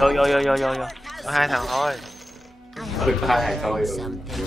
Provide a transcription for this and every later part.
vô vô vô vô vô vô. Có hai thằng thôi. Có được hai thằng thôi. Ừ.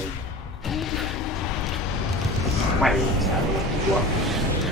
mày quá.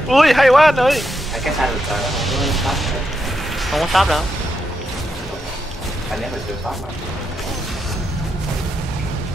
Ui hay quá anh ơi. Hai cái sai được rồi không có stop rồi. không có stop đâu. Anh nhớ hồi xưa stop mà.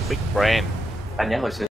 Big brain anh nhớ hồi xưa